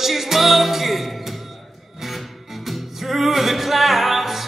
she's walking through the clouds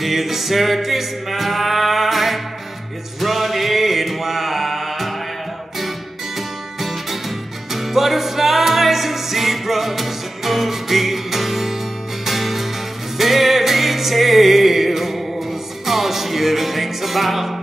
near the circus mind. It's running wild. Butterflies and zebras and moonbeams, fairy tales, all she ever thinks about.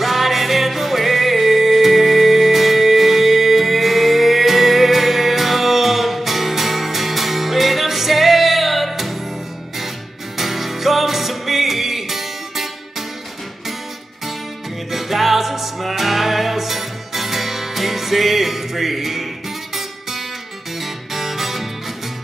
Riding in the wind. Thousand smiles. Set free.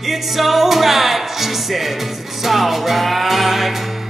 It's alright, she says, it's alright.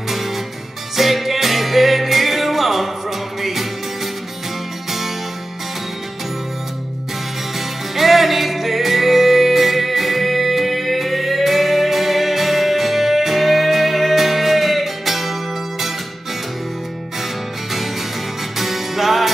Fly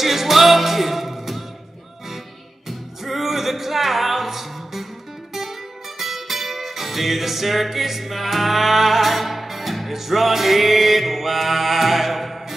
she's walking through the clouds near the circus mind. It's running wild.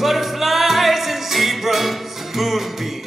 Butterflies and zebras, moonbeams,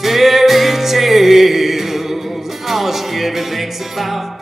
fairy tales, all she ever thinks about.